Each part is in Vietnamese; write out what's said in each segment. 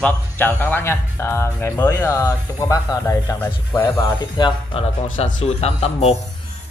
Vâng, chào các bác nha. À, Ngày mới uh, chúc các bác uh, đầy tràn đầy sức khỏe. Và tiếp theo đó là con Sansui 881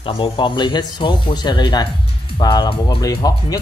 là một con ly hết số của series này. Và là một con ly hot nhất.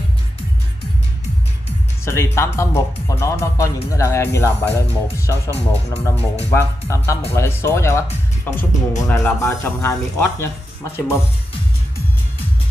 Series 881 còn nó nó có những cái đàn em như là 701 661 551 vâng 881 là hết số nha bác. Công suất nguồn này là 320W nha maximum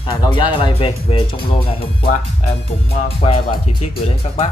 hàng đấu giá bay về về trong lô ngày hôm qua. Em cũng à, que và chi tiết gửi đến các bác.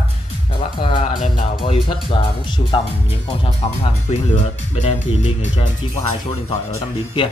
Các bác à, anh em nào có yêu thích và muốn sưu tầm những con sản phẩm hàng tuyến lửa bên em thì liên hệ cho em chỉ có hai số điện thoại ở tâm điểm kia.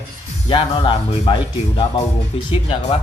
Giá nó là 17 triệu đã bao gồm phí ship nha các bác.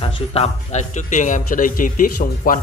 Hàng sưu tầm. Đây trước tiên em sẽ đi chi tiết xung quanh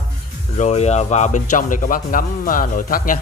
rồi à, vào bên trong để các bác ngắm nội thất nha.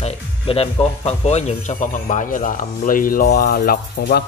Đây, bên em có phân phối những sản phẩm hàng bãi như là âm ly loa lọc vân vân.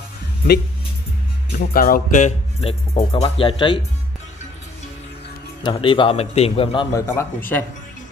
Mic khúc karaoke để phục vụ các bác giải trí. Rồi, đi vào mặt tiền của em nói, mời các bác cùng xem.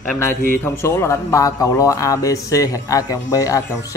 Em này thì thông số là đánh 3 cầu loa ABC hoặc A cộng B, A cộng C.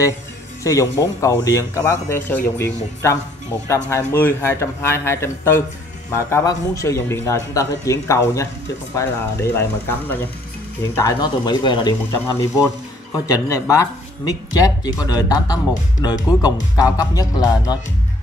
Sử dụng 4 cầu điện, các bác có thể sử dụng điện 100 120 220 240 mà các bác muốn sử dụng điện nào chúng ta phải chuyển cầu nha, chứ không phải là để lại mà cắm đâu nha. Hiện tại nó từ Mỹ về là điện 120V có chỉnh này bass mic chép, chỉ có đời 881 đời cuối cùng cao cấp nhất là nó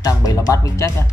trang bị là bass mic check nha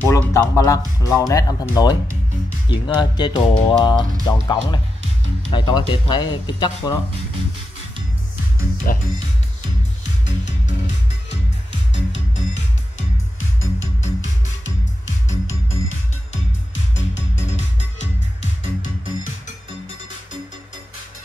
volume tổng ba lăng low net âm thanh nổi chuyển uh, chế độ uh, chọn cổng này. Đây các bác sẽ thấy cái chất của nó. Đây.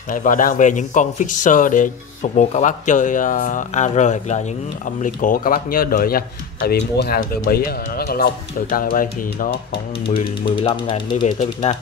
Đấy, và đang về những con fixer để phục vụ các bác chơi ờ, uh, AR hoặc là những âm ly cổ các bác nhớ đợi nha tại vì mua hàng từ Mỹ ờ, nó rất là lâu. Từ trang bay thì nó khoảng 10 15 ngày mới về tới Việt Nam.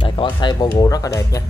Đây, các bạn thấy logo rất là đẹp nha.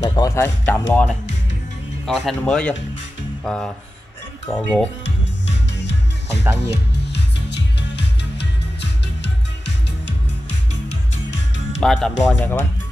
Đây, các bạn thấy chạm lo này. Các bạn thấy nó mới chưa? Và vỏ gỗ không tăng nhiều. Ba trạm lo nha các bạn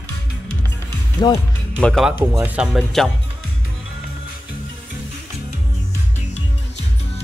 rồi. Mời các bác cùng ở xăm bên trong.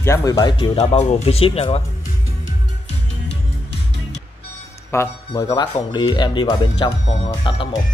Giá 17 triệu đã bao gồm phí ship nha các bác. Vâng, mời các bác cùng đi em đi vào bên trong con 881 ờ,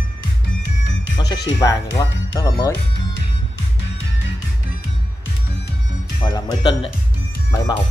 nó sexy vàng nha các bác rất là mới. Gọi là mới tinh đấy bảy màu.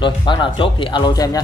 Rồi, bác nào chốt thì alo cho em nhé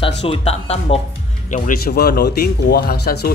Sansui 881 dòng receiver nổi tiếng của hàng Sansui.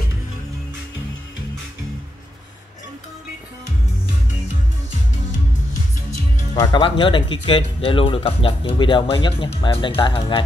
Và các bác nhớ đăng ký kênh để luôn được cập nhật những video mới nhất nhé mà em đăng tải hàng ngày.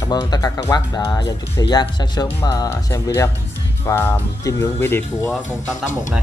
Cảm ơn tất cả các bác đã dành chút thời gian sáng sớm à, xem video và chiêm ngưỡng vẻ đẹp của con 881 này.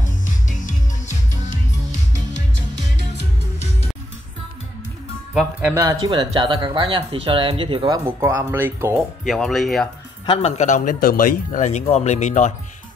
Vâng, em uh, mình là chào tất cả các bác nhé Thì sau đây em giới thiệu các bác một con âm ly cổ Dòng âm ly à, hát Hatman cao đồng đến từ Mỹ. Đây là những con âm ly Mỹ nồi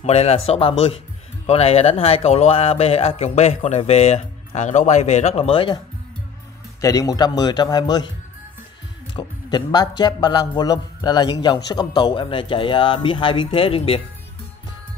Model là 630 Con này đánh hai cầu loa A, B, A cộng B. Con này về hàng đấu bay về rất là mới nhá. Chạy điện 110, 120 Chỉnh bass chép, ba lăng, volume Đây là những dòng sức âm tụ. Em này chạy uh, hai biến thế riêng biệt.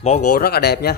Vỏ gỗ rất là đẹp nha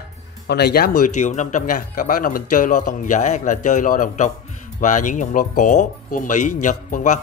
Con này giá 10 triệu 500 ngàn. Các bác nào mình chơi lo toàn giải hay là chơi lo đồng trục và những dòng loa cổ của Mỹ Nhật vân vân.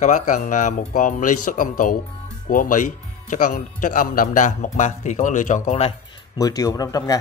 Các bác cần một con ly xuất âm tụ của Mỹ. Chất âm chất âm đậm đà mộc mạc thì có lựa chọn con này. 10 triệu 500 ngàn.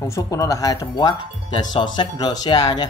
Công suất của nó là 200W và sò sắt RCA nha.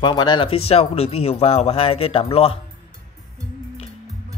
Vâng và đây là phía sau của đường tín hiệu vào và hai cái trạm loa.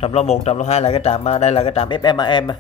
Trạm loa 1 trạm loa 2 là cái trạm à, đây là cái trạm FM AM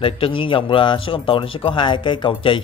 để trưng những dòng à, suất xuất âm tụ này sẽ có hai cái cầu chì.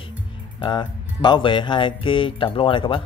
À, bảo vệ hai cái trạm loa này các bác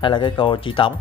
đây là cái cầu chỉ tổng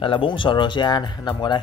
đây là bốn sò RCA này, nằm ngoài đây.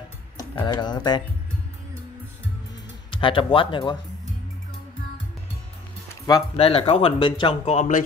Đây là gần anten 200W nha các bác. Vâng đây là cấu hình bên trong con âm ly.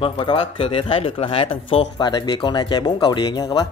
Vâng và các bác có thể thấy được là hai tầng phô và đặc biệt con này chạy 4 cầu điện nha các bác.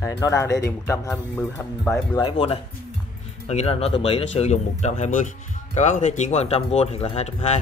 Đây, nó đang để điện 120 17 17V này. Có nghĩa là nó từ Mỹ nó sử dụng 120 các bác có thể chuyển qua 100V hoặc là 220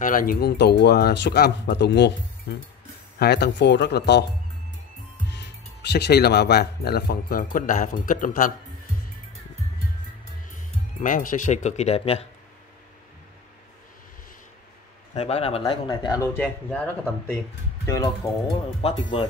hay là những con tụ à, xuất âm và tụ nguồn. Ừ hai tăng phô rất là to. Sexy là màu vàng đây là phần ờ, khuếch đại phần kích âm thanh. Mé sexy cực kỳ đẹp nha. Đây bán nào mình lấy con này thì alo cho em giá rất là tầm tiền. Chơi lo cổ quá tuyệt vời.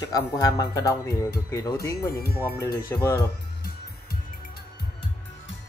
Chất âm của hai măng pha đông thì cực kỳ nổi tiếng với những con âm lyric server rồi.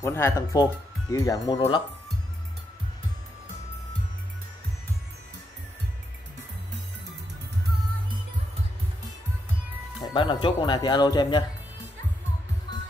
Quấn hai tăng phô kiểu dạng monolock. Bác nào chốt con này thì alo cho em nha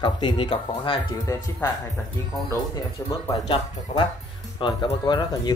cọc tiền thì cọc khoảng 2 triệu thì em ship hàng hay là chỉ con đủ thì em sẽ bớt vài trăm cho các bác. Rồi, cảm ơn các bác rất là nhiều.